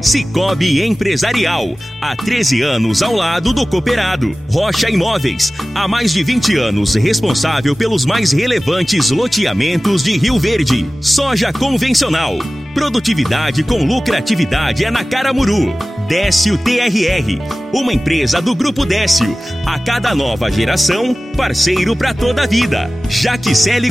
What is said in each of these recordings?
Cicobi Empresarial, há 13 anos ao lado do cooperado. Rocha Imóveis, há mais de 20 anos responsável pelos mais relevantes loteamentos de Rio Verde. Soja convencional. Produtividade com lucratividade é na Caramuru. Décio TRR, uma empresa do Grupo Décio. A cada nova geração, parceiro para toda a vida. Jaquicele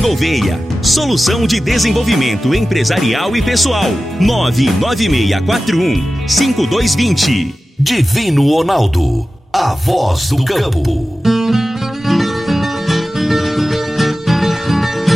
Gouveia, solução de desenvolvimento empresarial e pessoal. 99641 5220. Divino Ronaldo, a voz do campo.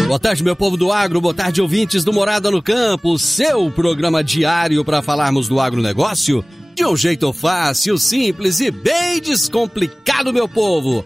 Boa tarde, meu povo do agro, boa tarde, ouvintes do Morada no Campo, seu programa diário para falarmos do agronegócio de um jeito fácil, simples e bem descomplicado, meu povo.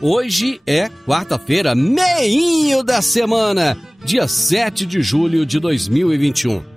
Hoje é quarta-feira, meinho da semana, dia 7 de julho de 2021.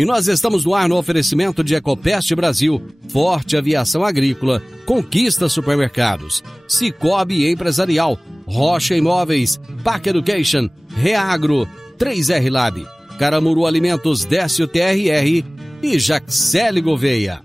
E nós estamos no ar no oferecimento de Ecopest Brasil, Forte Aviação Agrícola, Conquista Supermercados, Cicobi Empresarial, Rocha Imóveis, Park Education, Reagro, 3R Lab, Caramuru Alimentos, Décio TRR e Jaxele Gouveia.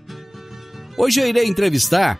Hoje eu irei entrevistar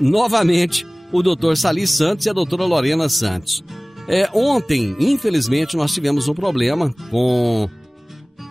novamente o Dr. Sali Santos e a doutora Lorena Santos. É, ontem, infelizmente, nós tivemos um problema com,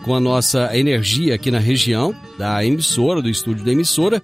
com a nossa energia aqui na região da emissora, do estúdio da emissora,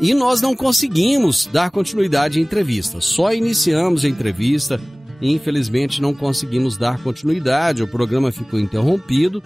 e nós não conseguimos dar continuidade à entrevista. Só iniciamos a entrevista, e infelizmente não conseguimos dar continuidade, o programa ficou interrompido.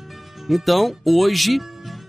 Então, hoje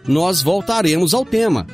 nós voltaremos ao tema.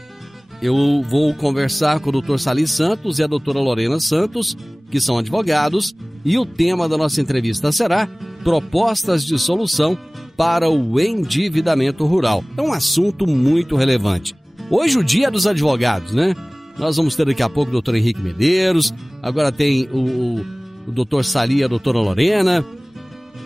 Eu vou conversar com o Dr. Sali Santos e a doutora Lorena Santos, que são advogados, e o tema da nossa entrevista será Propostas de Solução para o Endividamento Rural. É um assunto muito relevante. Hoje o dia dos advogados, né? Nós vamos ter daqui a pouco o doutor Henrique Medeiros, agora tem o, o, o doutor Sali e a doutora Lorena.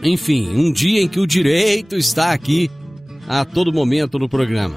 Enfim, um dia em que o direito está aqui a todo momento no programa.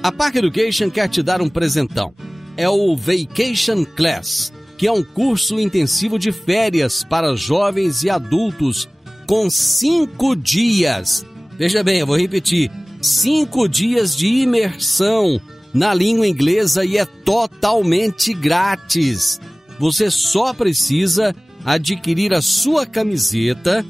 A Park Education quer te dar um presentão. É o Vacation Class, que é um curso intensivo de férias para jovens e adultos com cinco dias. Veja bem, eu vou repetir: cinco dias de imersão na língua inglesa e é totalmente grátis. Você só precisa adquirir a sua camiseta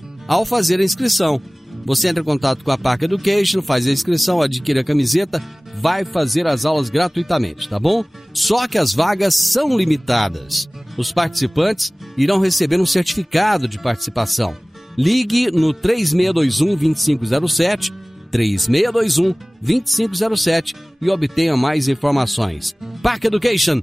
ao fazer a inscrição. Você entra em contato com a Park Education, faz a inscrição, adquire a camiseta, vai fazer as aulas gratuitamente, tá bom? Só que as vagas são limitadas. Os participantes irão receber um certificado de participação. Ligue no 3621 2507 3621 2507 e obtenha mais informações. Park Education,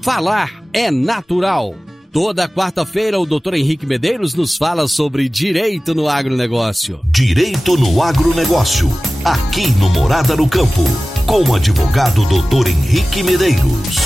falar é natural. Toda quarta-feira, o Dr. Henrique Medeiros nos fala sobre direito no agronegócio. Direito no agronegócio, aqui no Morada no Campo, com o advogado Dr. Henrique Medeiros.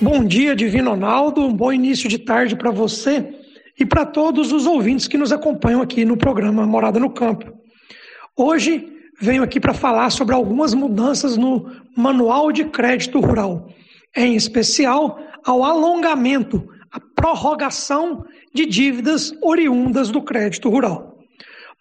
Bom dia, Divino Ronaldo. Um bom início de tarde para você e para todos os ouvintes que nos acompanham aqui no programa Morada no Campo. Hoje venho aqui para falar sobre algumas mudanças no Manual de Crédito Rural, em especial ao alongamento, a prorrogação de dívidas oriundas do crédito rural.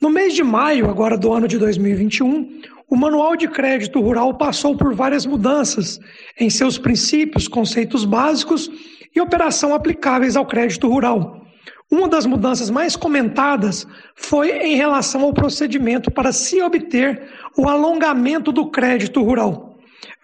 No mês de maio, agora do ano de 2021, o Manual de Crédito Rural passou por várias mudanças em seus princípios, conceitos básicos e operação aplicáveis ao crédito rural. Uma das mudanças mais comentadas foi em relação ao procedimento para se obter o alongamento do crédito rural.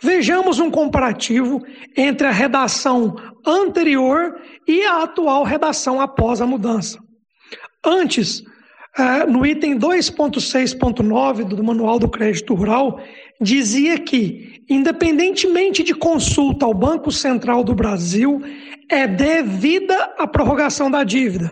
Vejamos um comparativo entre a redação anterior e a atual redação após a mudança. Antes, eh, no item 2.6.9 do Manual do Crédito Rural, dizia que, independentemente de consulta ao Banco Central do Brasil, é devida a prorrogação da dívida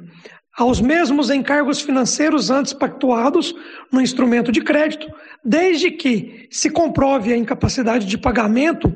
aos mesmos encargos financeiros antes pactuados no instrumento de crédito, desde que se comprove a incapacidade de pagamento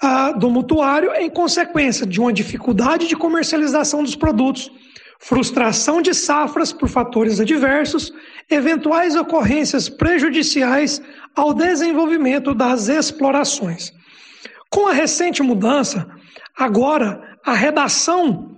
ah, do mutuário em consequência de uma dificuldade de comercialização dos produtos, frustração de safras por fatores adversos, eventuais ocorrências prejudiciais ao desenvolvimento das explorações. Com a recente mudança, agora a redação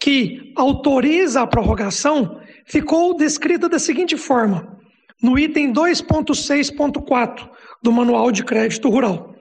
que autoriza a prorrogação ficou descrita da seguinte forma, no item 2.6.4 do Manual de Crédito Rural.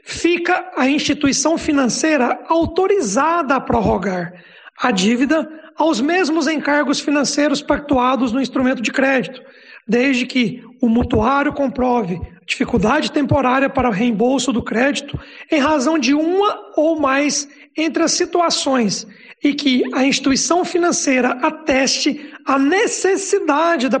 Fica a instituição financeira autorizada a prorrogar a dívida aos mesmos encargos financeiros pactuados no instrumento de crédito, desde que o mutuário comprove dificuldade temporária para o reembolso do crédito em razão de uma ou mais entre as situações e que a instituição financeira ateste a necessidade da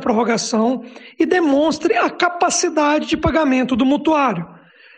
prorrogação e demonstre a capacidade de pagamento do mutuário.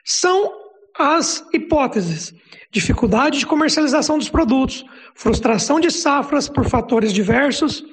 São as hipóteses: dificuldade de comercialização dos produtos, frustração de safras por fatores diversos,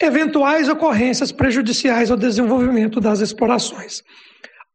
eventuais ocorrências prejudiciais ao desenvolvimento das explorações.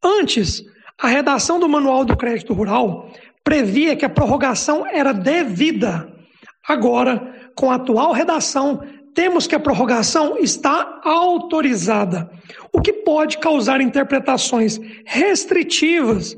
Antes, a redação do Manual do Crédito Rural previa que a prorrogação era devida. Agora, com a atual redação, temos que a prorrogação está autorizada, o que pode causar interpretações restritivas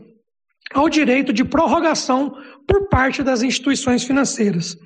ao direito de prorrogação por parte das instituições financeiras.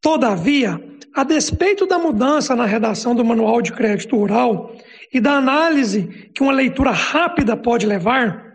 Todavia, a despeito da mudança na redação do Manual de Crédito Rural e da análise que uma leitura rápida pode levar,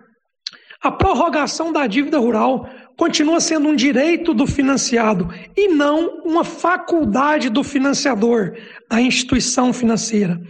a prorrogação da dívida rural continua sendo um direito do financiado e não uma faculdade do financiador, da instituição financeira.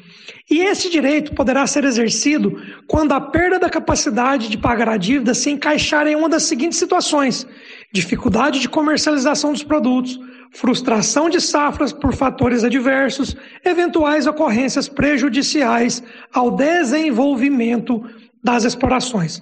E esse direito poderá ser exercido quando a perda da capacidade de pagar a dívida se encaixar em uma das seguintes situações: dificuldade de comercialização dos produtos, frustração de safras por fatores adversos, eventuais ocorrências prejudiciais ao desenvolvimento das explorações.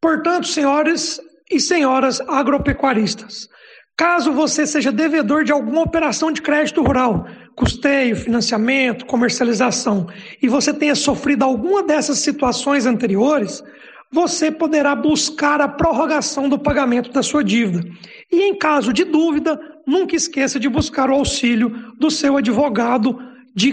Portanto, senhores e senhoras agropecuaristas, caso você seja devedor de alguma operação de crédito rural, custeio, financiamento, comercialização, e você tenha sofrido alguma dessas situações anteriores, você poderá buscar a prorrogação do pagamento da sua dívida. E em caso de dúvida, nunca esqueça de buscar o auxílio do seu advogado de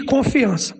confiança.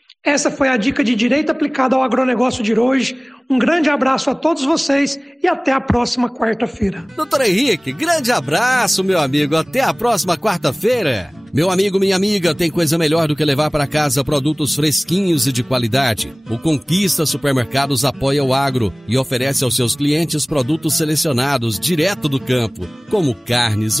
Essa foi a dica de direito aplicado ao agronegócio de hoje. Um grande abraço a todos vocês e até a próxima quarta-feira. Doutor Henrique, grande abraço, meu amigo. Até a próxima quarta-feira. Meu amigo, minha amiga, tem coisa melhor do que levar para casa produtos fresquinhos e de qualidade. O Conquista Supermercados apoia o agro e oferece aos seus clientes produtos selecionados direto do campo, como carnes,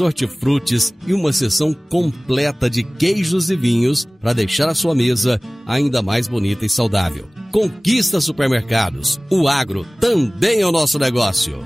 hortifrutis e uma seção completa de queijos e vinhos para deixar a sua mesa ainda mais bonita e saudável. Conquista Supermercados. O agro também é o nosso negócio.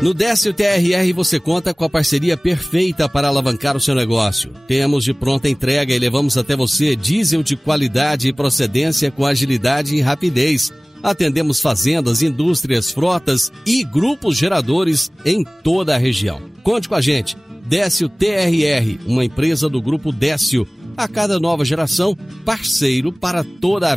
No Décio TRR você conta com a parceria perfeita para alavancar o seu negócio. Temos de pronta entrega e levamos até você diesel de qualidade e procedência com agilidade e rapidez. Atendemos fazendas, indústrias, frotas e grupos geradores em toda a região. Conte com a gente. Décio TRR, uma empresa do grupo Décio. A cada nova geração, parceiro para toda a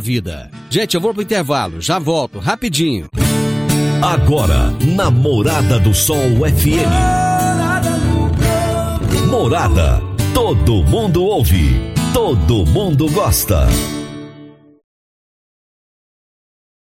vida. Gente, eu vou pro intervalo, já volto rapidinho. Agora, na Morada do Sol FM. Morada. Todo mundo ouve. Todo mundo gosta.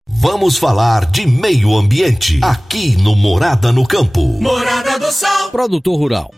Vamos falar de meio ambiente aqui no Morada no Campo. Morada do Sol. Produtor rural.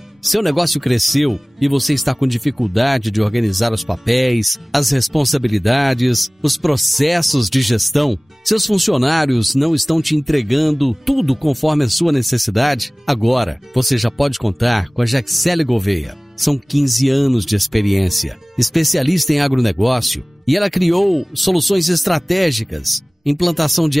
Seu negócio cresceu e você está com dificuldade de organizar os papéis, as responsabilidades, os processos de gestão? Seus funcionários não estão te entregando tudo conforme a sua necessidade? Agora, você já pode contar com a Jaxele Gouveia. São 15 anos de experiência, especialista em agronegócio, e ela criou soluções estratégicas, implantação de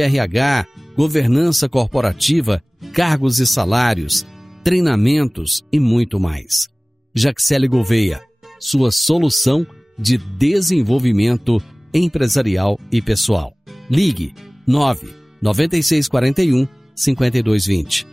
RH, governança corporativa, cargos e salários, treinamentos e muito mais. Jaxele Gouveia, sua solução de desenvolvimento empresarial e pessoal. Ligue 9 9641 5220.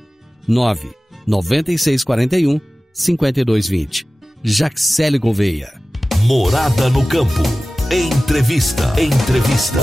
9 9641 5220. Jaxele Gouveia. Morada no campo. Entrevista. Entrevista.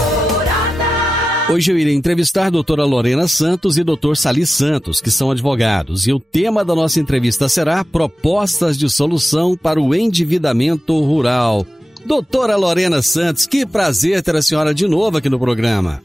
Hoje eu irei entrevistar a doutora Lorena Santos e doutor Sali Santos, que são advogados, e o tema da nossa entrevista será Propostas de Solução para o Endividamento Rural. Doutora Lorena Santos, que prazer ter a senhora de novo aqui no programa.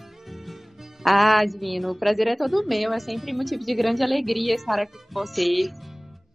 Ah, Divino, o prazer é todo meu, é sempre motivo de grande alegria estar aqui com vocês.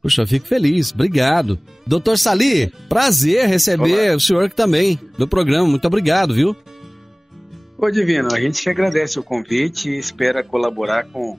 Puxa, fico feliz, obrigado. Doutor Sali, prazer receber Olá. o senhor aqui também no programa, muito obrigado, viu? Ô Divino, a gente que agradece o convite e espera colaborar com o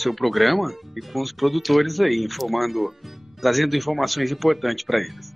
seu programa e com os produtores aí, informando, trazendo informações importantes para eles.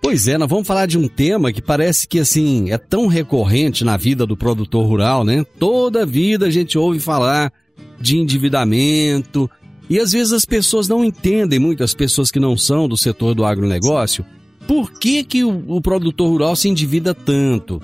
Pois é, nós vamos falar de um tema que parece que assim é tão recorrente na vida do produtor rural, né? Toda vida a gente ouve falar de endividamento e às vezes as pessoas não entendem muito, as pessoas que não são do setor do agronegócio, por que, que o, o produtor rural se endivida tanto?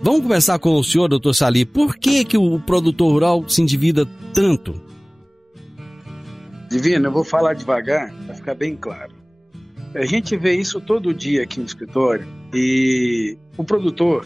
Vamos começar com o senhor, doutor Sali. Por que, que o produtor rural se endivida tanto? Divino, eu vou falar devagar para ficar bem claro. A gente vê isso todo dia aqui no escritório e o produtor,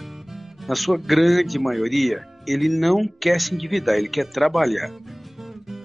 na sua grande maioria, ele não quer se endividar, ele quer trabalhar.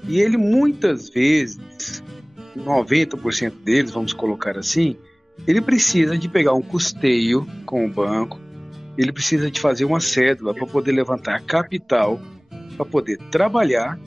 E ele muitas vezes, 90% deles, vamos colocar assim, ele precisa de pegar um custeio com o banco, ele precisa de fazer uma cédula para poder levantar capital, para poder trabalhar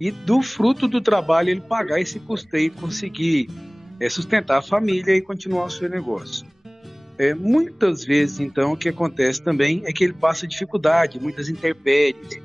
e do fruto do trabalho ele pagar esse custeio e conseguir é, sustentar a família e continuar o seu negócio. É, muitas vezes, então, o que acontece também é que ele passa dificuldade, muitas intempéries,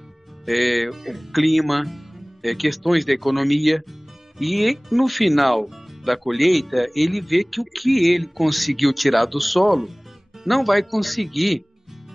é, o clima, é, questões da economia, e no final da colheita ele vê que o que ele conseguiu tirar do solo não vai conseguir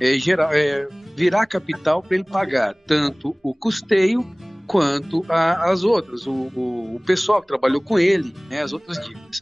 é, é, virar capital para ele pagar tanto o custeio quanto a, as outras, o, o, o, pessoal que trabalhou com ele, né, as outras dívidas.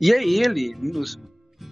E é ele, nos,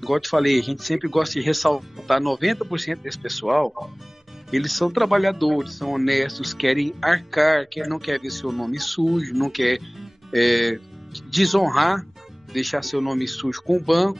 igual eu te falei, a gente sempre gosta de ressaltar 90% desse pessoal, eles são trabalhadores, são honestos, querem arcar, quer, não quer ver seu nome sujo, não quer é, desonrar, deixar seu nome sujo com o banco,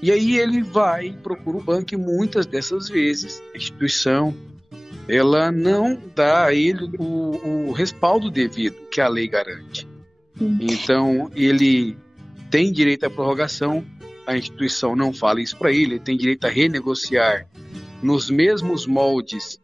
e aí ele vai procura o banco e muitas dessas vezes a instituição ela não dá a ele o, o respaldo devido que a lei garante. Então ele tem direito à prorrogação, a instituição não fala isso para ele, ele tem direito a renegociar nos mesmos moldes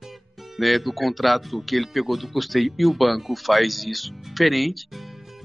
né, do contrato que ele pegou do custeio e o banco faz isso diferente.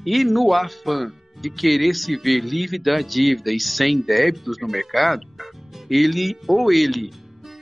E no afã de querer se ver livre da dívida e sem débitos no mercado, ele ou ele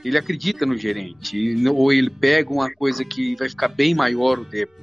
ele acredita no gerente, ou ele pega uma coisa que vai ficar bem maior o débito.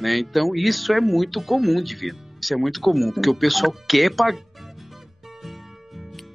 Né? Então, isso é muito comum de vida. Isso é muito comum, porque o pessoal quer pagar.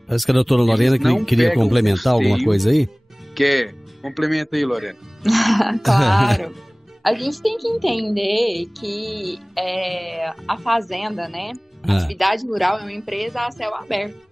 Parece que a doutora Lorena que, queria complementar alguma coisa aí. Quer. Complementa aí, Lorena. claro. A gente tem que entender que é, a fazenda, né? A é. atividade rural é uma empresa a céu aberto.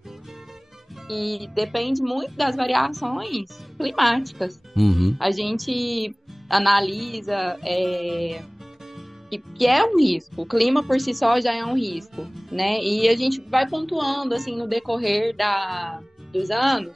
E depende muito das variações climáticas. Uhum. A gente analisa é, que, que, é um risco. O clima por si só já é um risco, né? E a gente vai pontuando assim no decorrer da, dos anos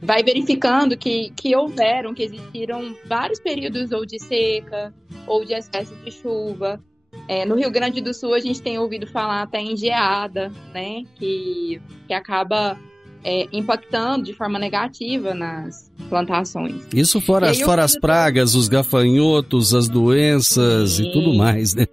vai verificando que, que houveram, que existiram vários períodos ou de seca ou de excesso de chuva. É, no Rio Grande do Sul a gente tem ouvido falar até em geada, né, que, que acaba é, impactando de forma negativa nas plantações. Isso fora, as, fora as pragas, os gafanhotos, as doenças Sim. e tudo mais, né?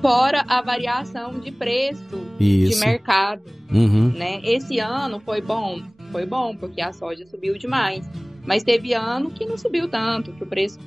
Fora a variação de preço Isso. de mercado. Uhum. Né? Esse ano foi bom, foi bom, porque a soja subiu demais. Mas teve ano que não subiu tanto, que o preço,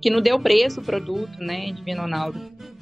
que não deu preço o produto, né, de Ronaldo.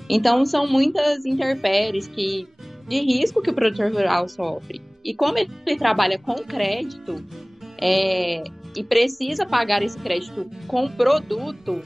Então são muitas intempéries que de risco que o produtor rural sofre. E como ele, trabalha com crédito é, e precisa pagar esse crédito com produto,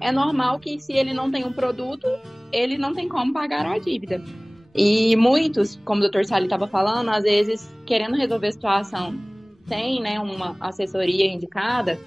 é normal que se ele não tem um produto, ele não tem como pagar a dívida. E muitos, como o doutor Sali estava falando, às vezes querendo resolver a situação tem né, uma assessoria indicada,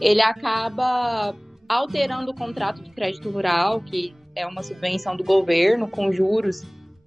ele acaba alterando o contrato de crédito rural, que é uma subvenção do governo com juros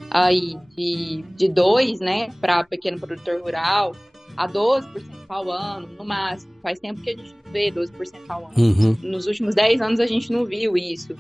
aí de, de dois, né, para pequeno produtor rural, a 12% ao ano, no máximo. Faz tempo que a gente não vê 12% ao ano. Uhum. Nos últimos 10 anos a gente não viu isso.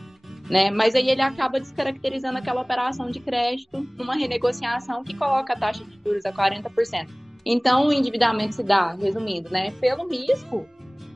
Né? Mas aí ele acaba descaracterizando aquela operação de crédito numa renegociação que coloca a taxa de juros a 40%. Então, o endividamento se dá, resumindo, né, pelo risco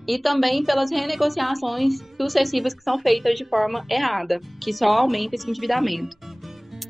e também pelas renegociações sucessivas que são feitas de forma errada, que só aumenta esse endividamento.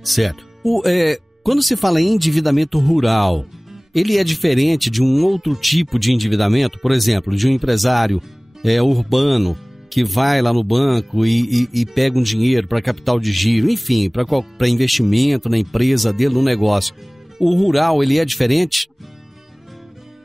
Certo. O, é, quando se fala em endividamento rural, ele é diferente de um outro tipo de endividamento, por exemplo, de um empresário é, urbano que vai lá no banco e, e, e pega um dinheiro para capital de giro, enfim, para investimento na empresa dele, no negócio. O rural, ele é diferente?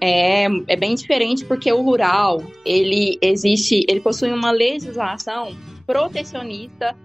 É, é bem diferente porque o rural, ele existe, ele possui uma legislação protecionista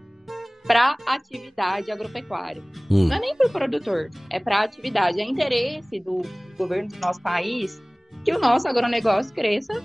para atividade agropecuária. Hum. Não é nem para o produtor, é para atividade. É interesse do governo do nosso país que o nosso agronegócio cresça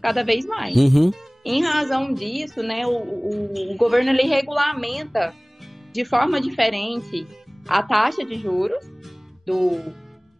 cada vez mais. Uhum. Em razão disso, né, o, o, o governo ele regulamenta de forma diferente a taxa de juros do,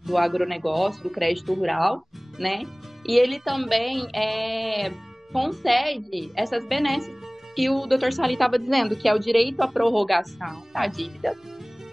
do agronegócio, do crédito rural, né? E ele também é, concede essas benesses que o Dr. Sali estava dizendo, que é o direito à prorrogação da dívida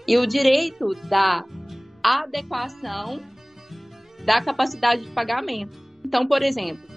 e o direito da adequação da capacidade de pagamento. Então, por exemplo,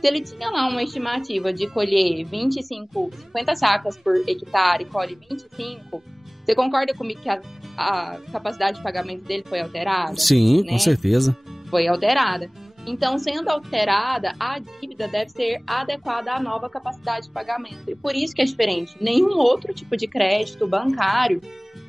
se ele tinha lá uma estimativa de colher 25, 50 sacas por hectare e colhe 25, você concorda comigo que a, a capacidade de pagamento dele foi alterada? Sim, né? com certeza. Foi alterada. Então, sendo alterada, a dívida deve ser adequada à nova capacidade de pagamento. E por isso que é diferente. Nenhum outro tipo de crédito bancário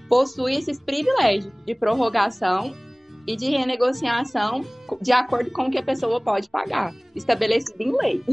possui esses privilégios de prorrogação e de renegociação de acordo com o que a pessoa pode pagar, estabelecido em lei.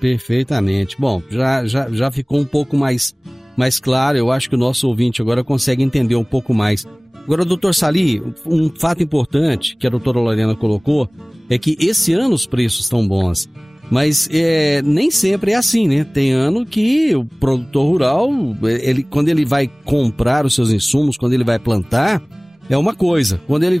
Perfeitamente. Bom, já, já, já ficou um pouco mais, mais claro. Eu acho que o nosso ouvinte agora consegue entender um pouco mais. Agora, doutor Sali, um fato importante que a doutora Lorena colocou é que esse ano os preços estão bons. Mas é, nem sempre é assim, né? Tem ano que o produtor rural, ele, quando ele vai comprar os seus insumos, quando ele vai plantar, é uma coisa. Quando ele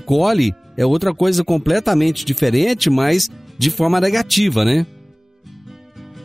colhe, é outra coisa completamente diferente, mas de forma negativa, né?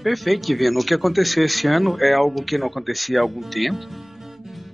Perfeito, Divino. O que aconteceu esse ano é algo que não acontecia há algum tempo.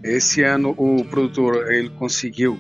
Esse ano o produtor ele conseguiu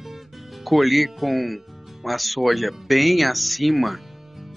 colher com a soja bem acima,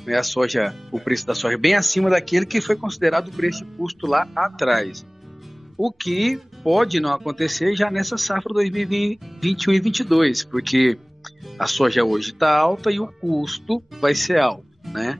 né, a soja, o preço da soja bem acima daquele que foi considerado o preço de custo lá atrás. O que pode não acontecer já nessa safra 2021 e 2022, porque a soja hoje está alta e o custo vai ser alto, né?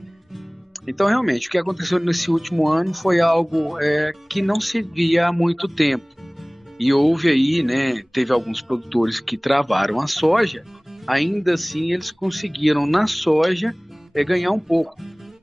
Então, realmente, o que aconteceu nesse último ano foi algo é, que não se via há muito tempo. E houve aí, né, teve alguns produtores que travaram a soja ainda assim eles conseguiram na soja é, ganhar um pouco,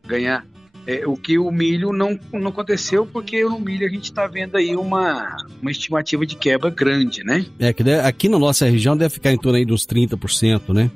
ganhar é, o que o milho não, não aconteceu, porque no milho a gente está vendo aí uma, uma estimativa de quebra grande, né? É, que aqui na nossa região deve ficar em torno aí dos 30%, né?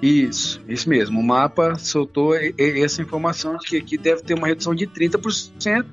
Isso, isso mesmo. O mapa soltou essa informação de que aqui deve ter uma redução de 30%,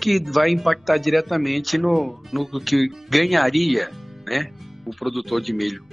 que vai impactar diretamente no, no que ganharia né, o produtor de milho.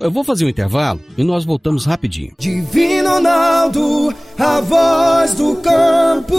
Eu vou fazer um intervalo e nós voltamos rapidinho. Divino Ronaldo, a voz do campo.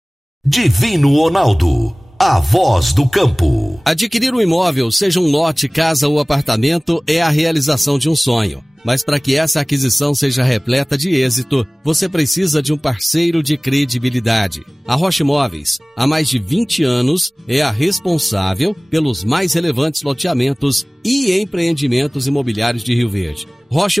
Divino Ronaldo, a voz do campo. Adquirir um imóvel, seja um lote, casa ou apartamento, é a realização de um sonho. Mas para que essa aquisição seja repleta de êxito, você precisa de um parceiro de credibilidade. A Rocha Imóveis, há mais de 20 anos, é a responsável pelos mais relevantes loteamentos e empreendimentos imobiliários de Rio Verde. Rocha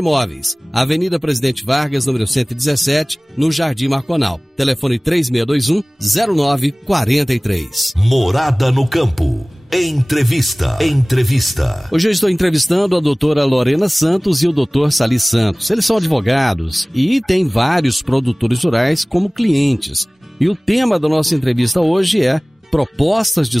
Imóveis, Avenida Presidente Vargas, número 117, no Jardim Marconal. Telefone 3621 0943. Morada no campo. Entrevista. Entrevista. Hoje eu estou entrevistando a doutora Lorena Santos e o doutor Sali Santos. Eles são advogados e têm vários produtores rurais como clientes. E o tema da nossa entrevista hoje é propostas de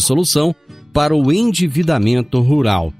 solução para o endividamento rural.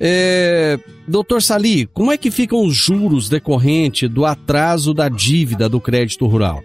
É, doutor Sali, como é que ficam os juros decorrente do atraso da dívida do crédito rural?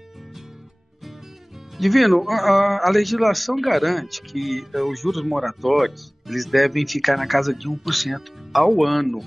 Divino, a, a, legislação garante que uh, os juros moratórios eles devem ficar na casa de 1% ao ano.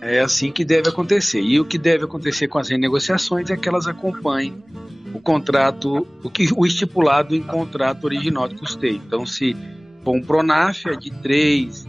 É assim que deve acontecer. E o que deve acontecer com as renegociações é que elas acompanhem o contrato, o que o estipulado em contrato original de custeio. Então, se for um Pronaf é de 3,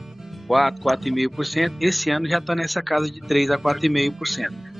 4, 4,5%, esse ano já está nessa casa de 3 a 4,5%.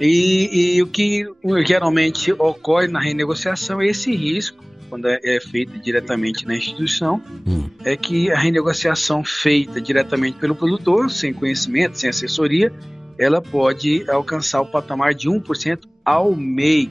E, e o que geralmente ocorre na renegociação é esse risco quando é, é feita diretamente na instituição, hum. é que a renegociação feita diretamente pelo produtor, sem conhecimento, sem assessoria, ela pode alcançar o patamar de 1% ao mês.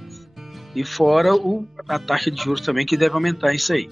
E fora o, a taxa de juros também, que deve aumentar isso aí.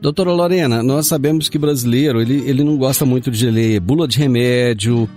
Doutora Lorena, nós sabemos que brasileiro, ele, ele não gosta muito de ler bula de remédio,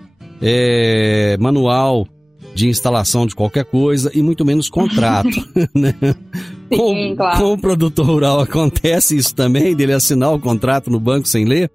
é, manual de instalação de qualquer coisa e muito menos contrato, né? Com, Sim, claro. com o produtor rural acontece isso também, dele assinar o contrato no banco sem ler?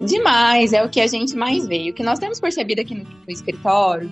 Demais, é o que a gente mais vê. O que nós temos percebido aqui no, no escritório,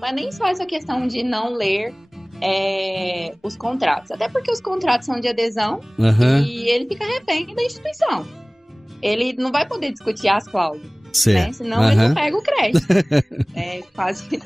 não é nem só essa questão de não ler é, os contratos. Até porque os contratos são de adesão uhum. e ele fica refém da instituição. Ele não vai poder discutir as cláusulas. Né? Senão uhum. ele não pega o crédito. é quase,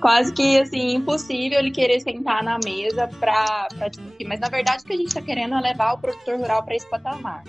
quase que assim, impossível ele querer sentar na mesa para discutir. Mas na verdade o que a gente está querendo é levar o produtor rural para esse patamar.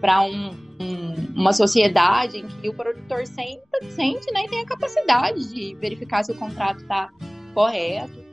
Para um, um, uma sociedade em que o produtor senta, sente né, e tem a capacidade de verificar se o contrato está correto.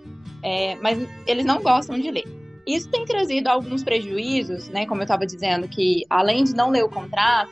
É, mas eles não gostam de ler. Isso tem trazido alguns prejuízos, né? Como eu estava dizendo, que além de não ler o contrato,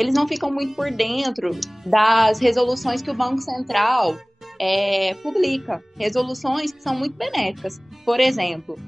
eles não ficam muito por dentro das resoluções que o Banco Central é, publica. Resoluções que são muito benéficas. Por exemplo,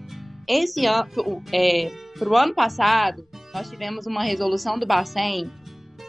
esse ano, é, para o ano passado, nós tivemos uma resolução do Bacen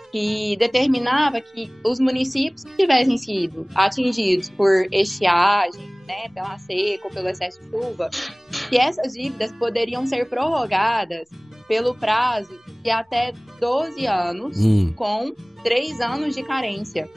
que determinava que os municípios que tivessem sido atingidos por estiagem, né, pela seca ou pelo excesso de chuva, que essas dívidas poderiam ser prorrogadas pelo prazo de até 12 anos, hum. com 3 anos de carência.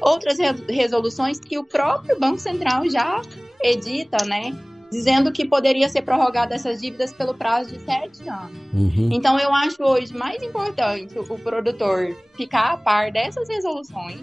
Outras resoluções que o próprio Banco Central já edita, né? Dizendo que poderia ser prorrogada essas dívidas pelo prazo de 7 anos. Uhum. Então, eu acho hoje mais importante o produtor ficar a par dessas resoluções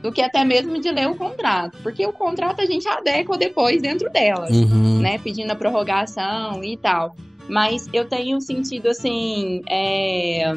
do que até mesmo de ler o contrato, porque o contrato a gente adequa depois dentro delas, uhum. né, pedindo a prorrogação e tal. Mas eu tenho sentido assim é,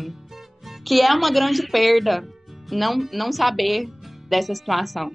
que é uma grande perda não, não saber dessa situação.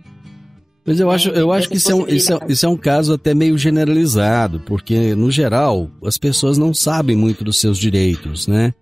Mas eu acho, eu acho que isso é, um, isso, é, isso é um caso até meio generalizado, porque, no geral, as pessoas não sabem muito dos seus direitos, né?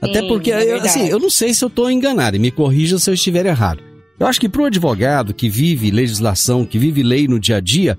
Até Sim, porque, é assim, eu não sei se eu estou enganado, e me corrija se eu estiver errado. Eu acho que para o advogado que vive legislação, que vive lei no dia a dia,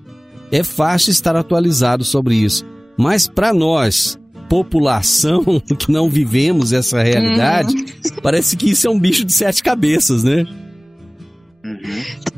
é fácil estar atualizado sobre isso. Mas para nós, população que não vivemos essa realidade, uhum. parece que isso é um bicho de sete cabeças, né?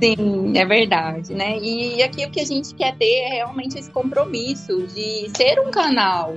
Sim, é verdade, né? E aqui o que a gente quer ter é realmente esse compromisso de ser um canal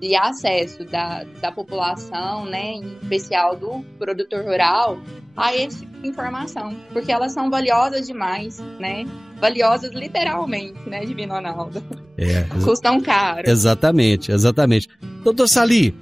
de acesso da, da população, né, em especial do produtor rural, a esse tipo de informação, porque elas são valiosas demais, né? Valiosas literalmente, né, Divino Ronaldo? É. Custam caro. Exatamente, exatamente. Doutor Sali,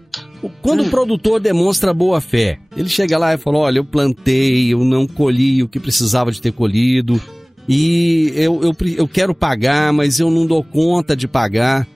quando hum. o produtor demonstra boa fé, ele chega lá e fala: olha, eu plantei, eu não colhi o que precisava de ter colhido, e eu, eu, eu quero pagar, mas eu não dou conta de pagar.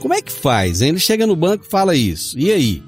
Como é que faz? Ele chega no banco e fala isso. E aí?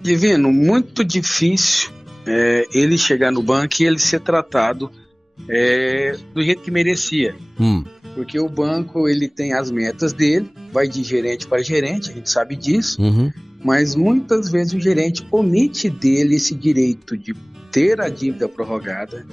Divino, muito difícil é, ele chegar no banco e ele ser tratado é, do jeito que merecia. Hum. Porque o banco ele tem as metas dele, vai de gerente para gerente, a gente sabe disso. Uhum. Mas muitas vezes o gerente omite dele esse direito de ter a dívida prorrogada,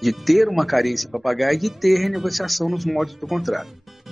de ter uma carência para pagar e de ter renegociação nos moldes do contrato.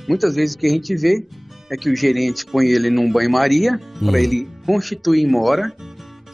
Muitas vezes o que a gente vê é que o gerente põe ele num banho-maria para hum. ele constituir mora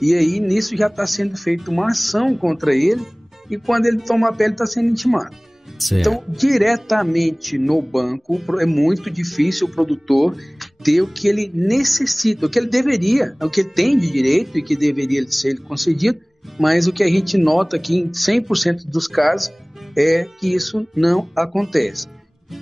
e aí nisso já está sendo feita uma ação contra ele e quando ele toma a pele está sendo intimado. Certo. Então, diretamente no banco, é muito difícil o produtor ter o que ele necessita, o que ele deveria, o que ele tem de direito e que deveria ser concedido, mas o que a gente nota aqui em 100% dos casos é que isso não acontece.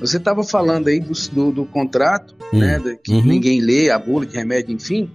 Você estava falando aí do, do, do contrato, hum. né, que uhum. ninguém lê, a bula de remédio, enfim.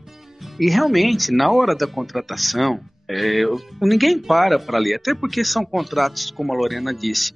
E realmente, na hora da contratação, É, ninguém para para ler, até porque são contratos, como a Lorena disse,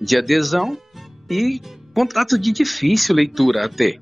de adesão e contratos de difícil leitura até.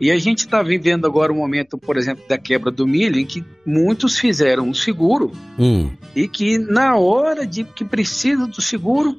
E a gente está vivendo agora um momento, por exemplo, da quebra do milho, em que muitos fizeram um seguro hum. e que na hora de que precisa do seguro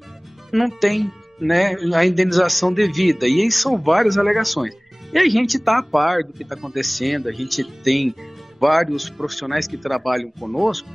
não tem né, a indenização devida. E aí são várias alegações. E a gente está a par do que está acontecendo, a gente tem vários profissionais que trabalham conosco,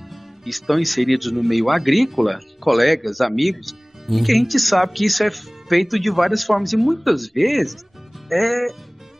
estão inseridos no meio agrícola, colegas, amigos, uhum. e que a uhum. gente sabe que isso é feito de várias formas. E muitas vezes é,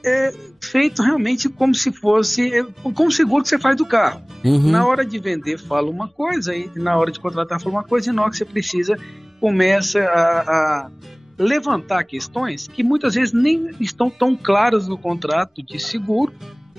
é feito realmente como se fosse é, como seguro que você faz do carro. Uhum. Na hora de vender fala uma coisa e na hora de contratar fala uma coisa e na hora que você precisa começa a, a levantar questões que muitas vezes nem estão tão claras no contrato de seguro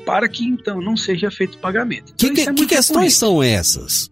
para que então não seja feito pagamento. Então, que, é que questões são essas?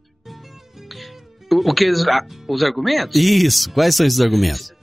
O, o que os argumentos? Isso. Quais são esses argumentos?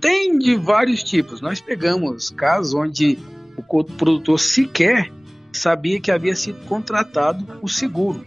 Tem de vários tipos. Nós pegamos casos onde o produtor sequer sabia que havia sido contratado o seguro.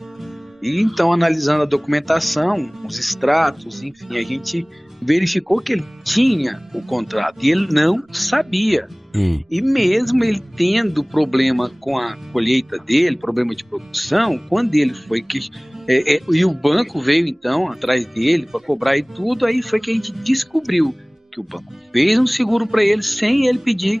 E então, analisando a documentação, os extratos, enfim, a gente verificou que ele tinha o contrato e ele não sabia. Hum. E mesmo ele tendo problema com a colheita dele, problema de produção, quando ele foi que é, é, e o banco veio então atrás dele para cobrar e tudo, aí foi que a gente descobriu que o banco fez um seguro para ele sem ele pedir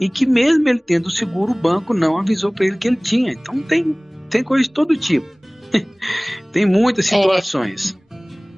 e que mesmo ele tendo o seguro, o banco não avisou para ele que ele tinha. Então tem, tem coisa de todo tipo. tem muitas é. situações. É.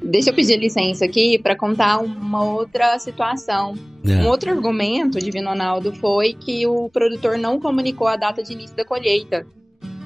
Deixa eu pedir licença aqui para contar uma outra situação. É. Um outro argumento de Ronaldo foi que o produtor não comunicou a data de início da colheita.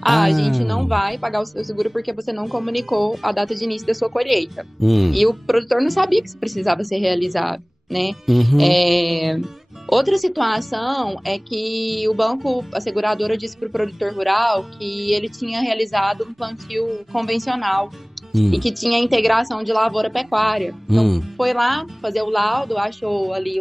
Ah, ah, a gente não vai pagar o seu seguro porque você não comunicou a data de início da sua colheita. Hum. E o produtor não sabia que isso precisava ser realizado, né? Uhum. É... Outra situação é que o banco, a seguradora disse para o produtor rural que ele tinha realizado um plantio convencional hum. e que tinha integração de lavoura pecuária. Então, hum. foi lá fazer o laudo, achou ali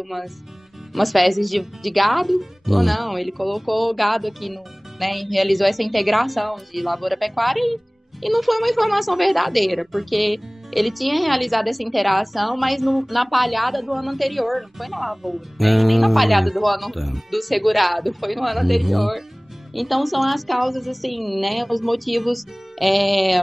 umas, umas fezes de, de gado, hum. ou não, ele colocou gado aqui no, né, realizou essa integração de lavoura pecuária e, e não foi uma informação verdadeira, porque ele tinha realizado essa interação, mas no, na palhada do ano anterior, não foi na lavoura, né? nem na palhada do ano tá. do segurado, foi no ano uhum. anterior. Então são as causas, assim, né, os motivos é,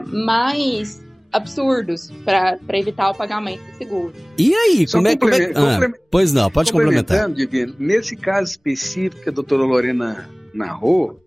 mais absurdos para evitar o pagamento do seguro. E aí, como é, como é ah, Pois não, pode complementar. Divino, nesse caso específico que a doutora Lorena narrou,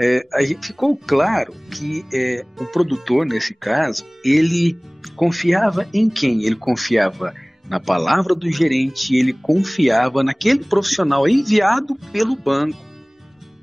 é, ficou claro que é, o produtor, nesse caso, ele confiava em quem? Ele confiava na palavra do gerente, ele confiava naquele profissional enviado pelo banco.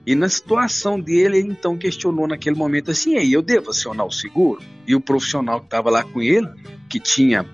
E na situação dele, ele então questionou naquele momento assim: aí eu devo acionar o seguro? E o profissional que estava lá com ele, que tinha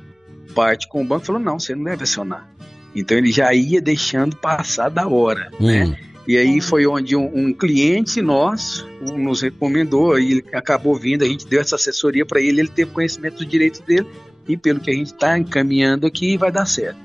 parte com o banco, falou: não, você não deve acionar. Então ele já ia deixando passar da hora, hum. né? E aí foi onde um, um, cliente nosso nos recomendou, e ele acabou vindo, a gente deu essa assessoria para ele, ele teve conhecimento do direito dele, e pelo que a gente está encaminhando aqui, vai dar certo.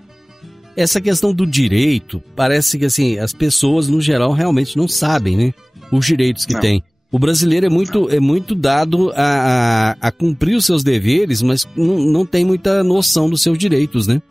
Essa questão do direito, parece que assim, as pessoas no geral realmente não sabem, né? Os direitos que têm. O brasileiro é muito, é muito dado a, a, a cumprir os seus deveres, mas não, não tem muita noção dos seus direitos, né?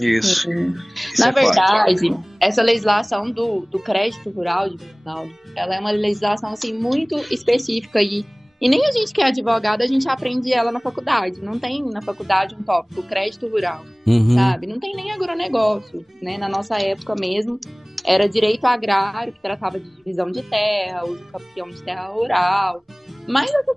Isso. Uhum. Isso Na é verdade, essa legislação do, do crédito rural de Ronaldo, ela é uma legislação assim muito específica e, e nem a gente que é advogado, a gente aprende ela na faculdade. Não tem na faculdade um tópico crédito rural, uhum. sabe? Não tem nem agronegócio, né? Na nossa época mesmo, era direito agrário, que tratava de divisão de terra, uso campeão de terra rural, mais essas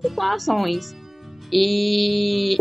situações. E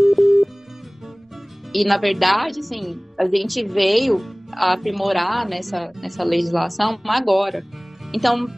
e, na verdade, assim, a gente veio a aprimorar nessa, nessa legislação agora. Então,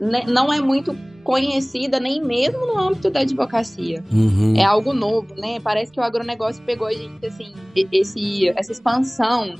né, não é muito conhecida nem mesmo no âmbito da advocacia. Uhum. É algo novo, né? Parece que o agronegócio pegou a gente, assim, esse, essa expansão,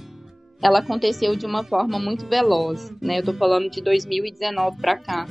ela aconteceu de uma forma muito veloz, né? Eu tô falando de 2019 para cá.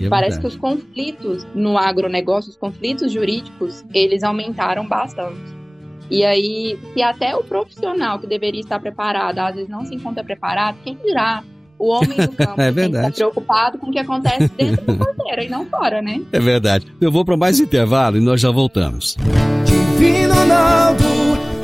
É Parece que os conflitos no agronegócio, os conflitos jurídicos, eles aumentaram bastante. E aí, se até o profissional que deveria estar preparado, às vezes não se encontra preparado, quem dirá o homem do campo é verdade. Tem preocupado com o que acontece dentro da porteira e não fora, né? É verdade. Eu vou para mais intervalo e nós já voltamos. Divino Ronaldo,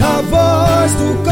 a voz do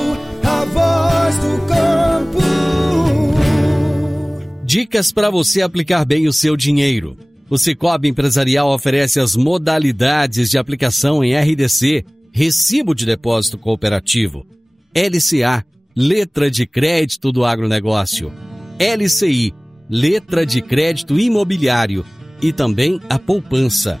Dicas para você aplicar bem o seu dinheiro. O Cicobi Empresarial oferece as modalidades de aplicação em RDC, Recibo de Depósito Cooperativo, LCA, Letra de Crédito do Agronegócio, LCI, Letra de Crédito Imobiliário e também a poupança.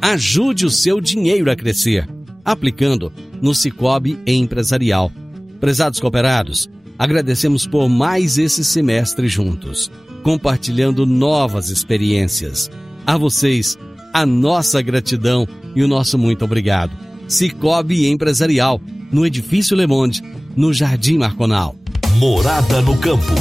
Ajude o seu dinheiro a crescer, aplicando no Cicobi Empresarial. Prezados cooperados, agradecemos por mais esse semestre juntos, compartilhando novas experiências. A vocês, a nossa gratidão e o nosso muito obrigado. Cicobi Empresarial, no Edifício Le Monde, no Jardim Marconal. Morada no Campo.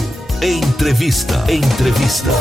Entrevista. Entrevista.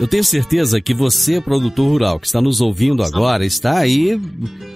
Eu tenho certeza que você, produtor rural, que está nos ouvindo agora, está aí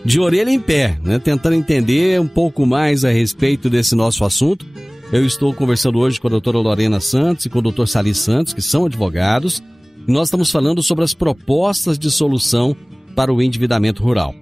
de orelha em pé, né? Tentando entender um pouco mais a respeito desse nosso assunto. Eu estou conversando hoje com a doutora Lorena Santos e com o doutor Sali Santos, que são advogados nós estamos falando sobre as propostas de solução para o endividamento rural.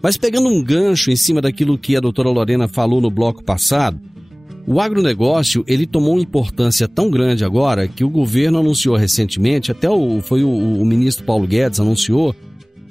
Mas pegando um gancho em cima daquilo que a doutora Lorena falou no bloco passado, o agronegócio ele tomou uma importância tão grande agora que o governo anunciou recentemente, até o, foi o, o ministro Paulo Guedes anunciou,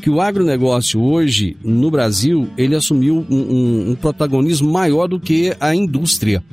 que o agronegócio hoje no Brasil ele assumiu um, um, um protagonismo maior do que a indústria.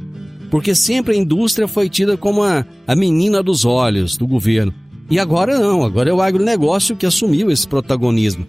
Porque sempre a indústria foi tida como a, a menina dos olhos do governo. E agora não, agora é o agronegócio que assumiu esse protagonismo.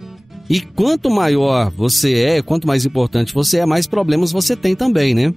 E quanto maior você é, quanto mais importante você é, mais problemas você tem também, né?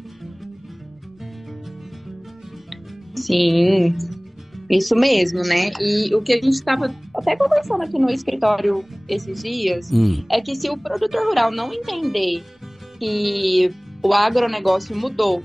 Sim, isso mesmo, né? E o que a gente estava até conversando aqui no escritório esses dias hum. é que se o produtor rural não entender que o agronegócio mudou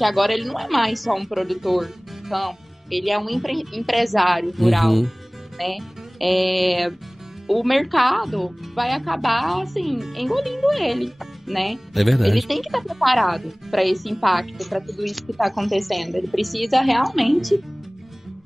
que agora ele não é mais só um produtor campo, ele é um empre empresário rural. Uhum né? É, o mercado vai acabar, assim, engolindo ele, né? É verdade. Ele tem que estar preparado para esse impacto, para tudo isso que está acontecendo. Ele precisa realmente,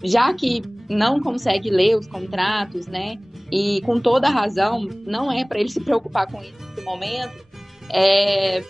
já que não consegue ler os contratos, né? E com toda razão, não é para ele se preocupar com isso nesse momento. É,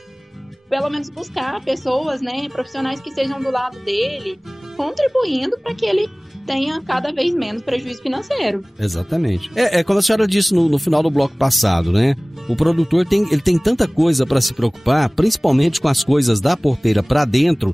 pelo menos buscar pessoas, né, profissionais que sejam do lado dele, contribuindo para que ele tenha cada vez menos prejuízo financeiro. Exatamente. É, é como a senhora disse no, no final do bloco passado, né? O produtor tem, ele tem tanta coisa para se preocupar, principalmente com as coisas da porteira para dentro,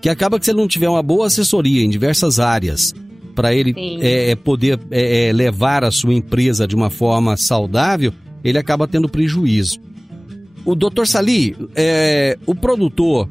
que acaba que se ele não tiver uma boa assessoria em diversas áreas para ele é, é, poder é, é, levar a sua empresa de uma forma saudável, ele acaba tendo prejuízo. O doutor Sali, é, o produtor,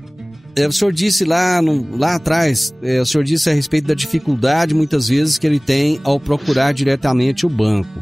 é, o senhor disse lá, no, lá atrás, é, o senhor disse a respeito da dificuldade muitas vezes que ele tem ao procurar diretamente o banco.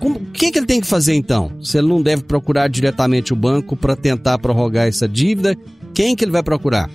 Como, o que, que ele tem que fazer então? Se ele não deve procurar diretamente o banco para tentar prorrogar essa dívida, quem que ele vai procurar?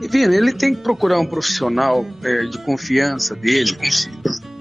Ele tem que procurar um profissional é, de confiança dele,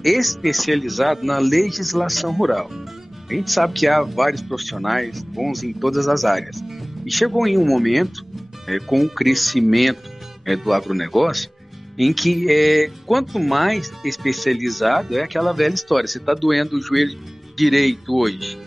especializado na legislação rural. A gente sabe que há vários profissionais bons em todas as áreas. E chegou em um momento é, com o crescimento é, do agronegócio, em que é, quanto mais especializado é aquela velha história. Você está doendo o joelho direito hoje,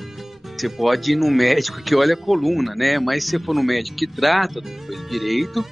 você pode ir no médico que olha a coluna, né? Mas se você for no médico que trata do joelho direito,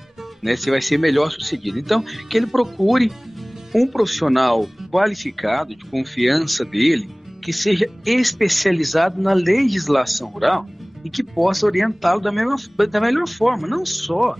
né, você vai ser melhor sucedido. Então, que ele procure um profissional qualificado, de confiança dele, que seja especializado na legislação rural e que possa orientá-lo da, mesma, da melhor forma, não só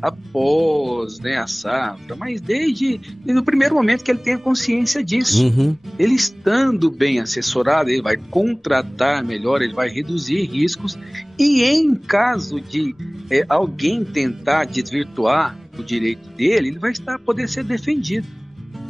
após né, a safra, mas desde, desde o primeiro momento que ele tenha consciência disso. Uhum. Ele estando bem assessorado, ele vai contratar melhor, ele vai reduzir riscos e em caso de é, alguém tentar desvirtuar o direito dele, ele vai estar poder ser defendido.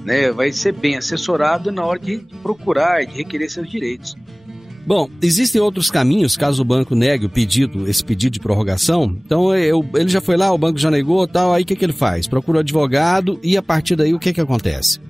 Né, vai ser bem assessorado na hora de procurar e de requerer seus direitos. Bom, existem outros caminhos caso o banco negue o pedido, esse pedido de prorrogação. Então eu, ele já foi lá, o banco já negou, tal. Aí o que, que ele faz? Procura o advogado e a partir daí o que que acontece?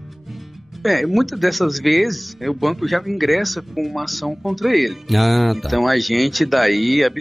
É, muitas dessas vezes é, o banco já ingressa com uma ação contra ele. Ah, tá. Então a gente daí é,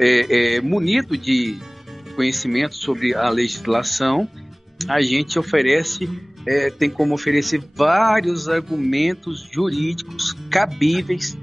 é, munido de conhecimento sobre a legislação, a gente oferece é, tem como oferecer vários argumentos jurídicos cabíveis,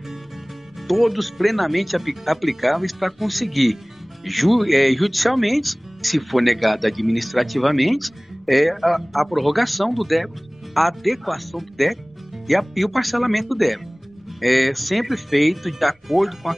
todos plenamente aplicáveis para conseguir ju, é, judicialmente, se for negado administrativamente, é a, a prorrogação do débito, a adequação do débito e, a, e o parcelamento do débito. É sempre feito de acordo com a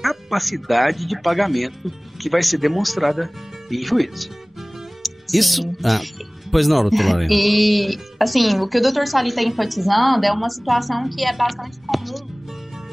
capacidade de pagamento que vai ser demonstrada em juízo. Isso. Ah, Pois não, doutor Lorena. E, assim, o que o doutor Sali está enfatizando é uma situação que é bastante comum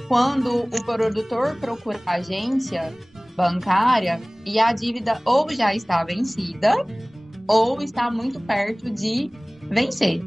quando o produtor procura a agência bancária e a dívida ou já está vencida ou está muito perto de vencer.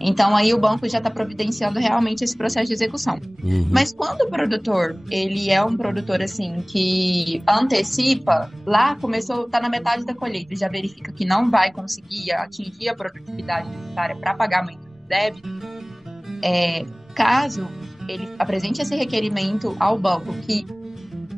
Então aí o banco já está providenciando realmente esse processo de execução. Uhum. Mas quando o produtor, ele é um produtor assim que antecipa, lá começou, está na metade da colheita, já verifica que não vai conseguir atingir a produtividade necessária para pagamento do débito, é, caso ele apresente esse requerimento ao banco que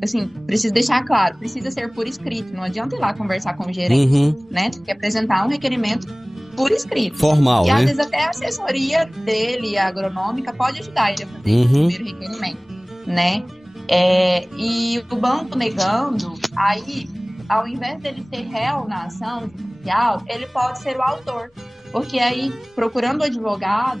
assim, precisa deixar claro, precisa ser por escrito, não adianta ir lá conversar com o gerente, uhum. né? Tem que apresentar um requerimento por escrito. Formal, e, né? às vezes até a assessoria dele, a agronômica, pode ajudar ele a fazer uhum. o primeiro requerimento, né? É, e o banco negando, aí, ao invés dele ser réu na ação judicial, ele pode ser o autor. Porque aí, procurando o advogado,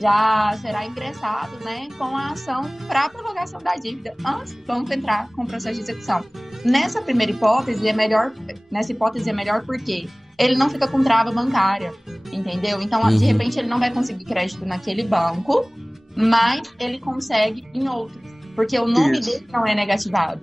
já será ingressado né, com a ação para a prorrogação da dívida antes do banco entrar com o processo de execução. Nessa primeira hipótese é melhor, nessa hipótese é melhor porque ele não fica com trava bancária, entendeu? Então, uhum. de repente, ele não vai conseguir crédito naquele banco, mas ele consegue em outros, porque o nome Isso. dele não é negativado.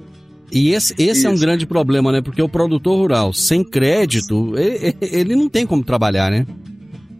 E esse, esse é um grande problema, né? Porque o produtor rural sem crédito, ele, ele não tem como trabalhar, né?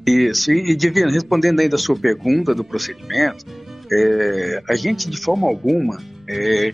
Isso. E, Divino, respondendo aí da sua pergunta do procedimento, é, a gente, de forma alguma, é,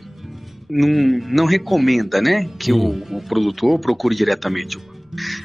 não, não recomenda né, que hum. o, o, produtor procure diretamente o banco.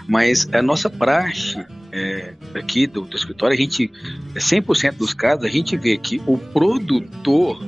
Mas a nossa praxe é, aqui do, do escritório, a gente, 100% é dos casos, a gente vê que o produtor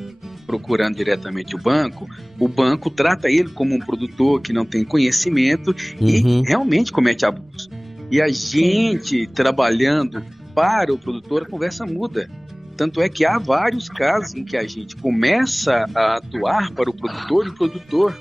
procurando diretamente o banco, o banco trata ele como um produtor que não tem conhecimento uhum. e realmente comete abuso. E a gente trabalhando para o produtor, a conversa muda. Tanto é que há vários casos em que a gente começa a atuar para o produtor e o produtor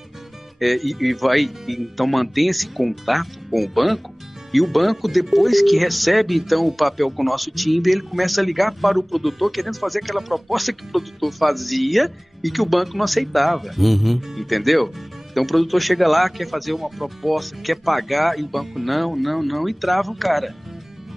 é, e, e, vai então manter esse contato com o banco e o banco depois que recebe então o papel com o nosso timbre ele começa a ligar para o produtor querendo fazer aquela proposta que o produtor fazia e que o banco não aceitava uhum. entendeu então o produtor chega lá quer fazer uma proposta quer pagar e o banco não não não e trava o cara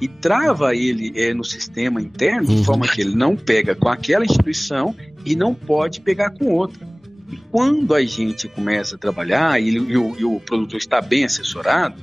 e trava ele é, no sistema interno de uhum. forma que ele não pega com aquela instituição e não pode pegar com outra e quando a gente começa a trabalhar e, e, o, e o, produtor está bem assessorado,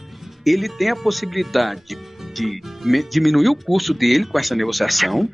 ele tem a possibilidade de, de diminuir o custo dele com essa negociação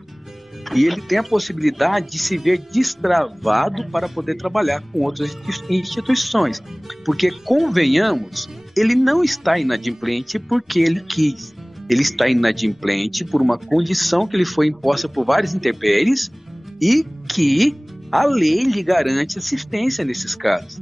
e ele tem a possibilidade de se ver destravado para poder trabalhar com outras instituições. Porque, convenhamos, ele não está inadimplente porque ele quis. Ele está inadimplente por uma condição que lhe foi imposta por várias intempéries e que a lei lhe garante assistência nesses casos.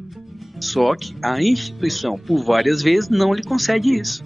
Só que a instituição, por várias vezes, não lhe concede isso.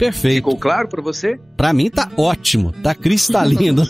Perfeito. Ficou claro para você? Para mim tá ótimo, tá cristalino.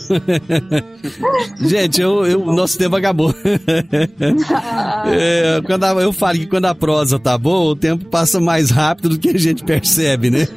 Gente, eu, eu, nosso tempo acabou. é, quando a, eu falo que quando a prosa tá boa, o tempo passa mais rápido do que a gente percebe, né?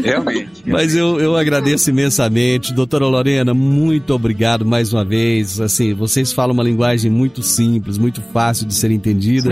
Realmente. Mas eu, eu agradeço imensamente. Doutora Lorena, muito obrigado mais uma vez. Assim, vocês falam uma linguagem muito simples, muito fácil de ser entendida.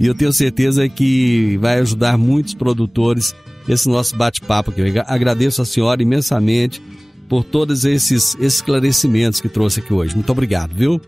E eu tenho certeza que vai ajudar muitos produtores esse nosso bate-papo aqui. Eu agradeço a senhora imensamente por todos esses esclarecimentos que trouxe aqui hoje. Muito obrigado, viu?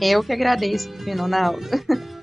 Eu que agradeço, Ronaldo.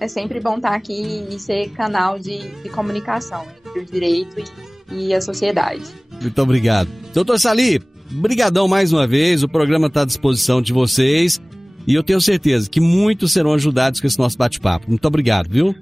É sempre bom estar aqui e ser canal de, de comunicação entre o direito e, e a sociedade. Muito obrigado. Doutor Sali, brigadão mais uma vez. O programa está à disposição de vocês. E eu tenho certeza que muitos serão ajudados com esse nosso bate-papo. Muito obrigado, viu?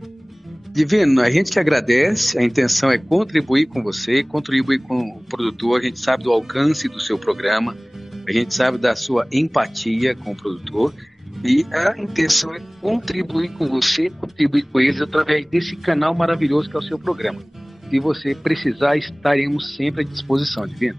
Divino, a gente que agradece, a intenção é contribuir com você, contribuir com o produtor, a gente sabe do alcance do seu programa, a gente sabe da sua empatia com o produtor e a intenção é contribuir com você, contribuir com eles através desse canal maravilhoso que é o seu programa. Se você precisar, estaremos sempre à disposição, Divino.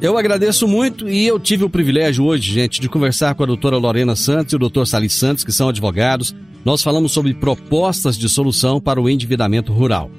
Eu agradeço muito e eu tive o privilégio hoje, gente, de conversar com a doutora Lorena Santos e o doutor Salis Santos, que são advogados. Nós falamos sobre propostas de solução para o endividamento rural.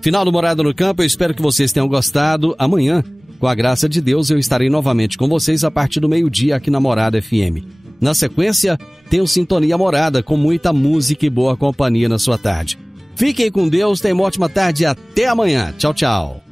Final do Morada no Campo, eu espero que vocês tenham gostado. Amanhã, com a graça de Deus, eu estarei novamente com vocês a partir do meio-dia aqui na Morada FM. Na sequência, tenho Sintonia Morada com muita música e boa companhia na sua tarde. Fiquem com Deus, tenham uma ótima tarde e até amanhã. Tchau, tchau.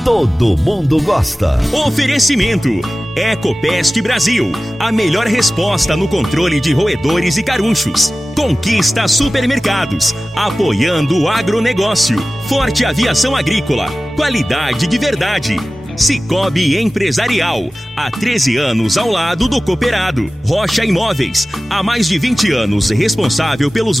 todo mundo gosta. Oferecimento: Ecopest Brasil. A melhor resposta no controle de roedores e carunchos. Conquista Supermercados. Apoiando o agronegócio. Forte Aviação Agrícola. Qualidade de verdade. Cicobi Empresarial, há 13 anos ao lado do cooperado. Rocha Imóveis, há mais de 20 anos responsável pelos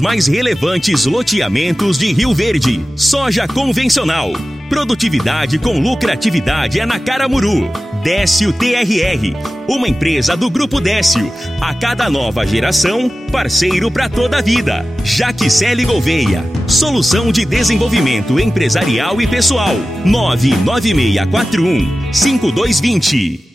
mais relevantes loteamentos de Rio Verde. Soja convencional, Produtividade com lucratividade é na Caramuru. Décio TRR, uma empresa do Grupo Décio. A cada nova geração, parceiro para toda a vida. Jaquicele Gouveia, solução de desenvolvimento empresarial e pessoal. 99641 5220.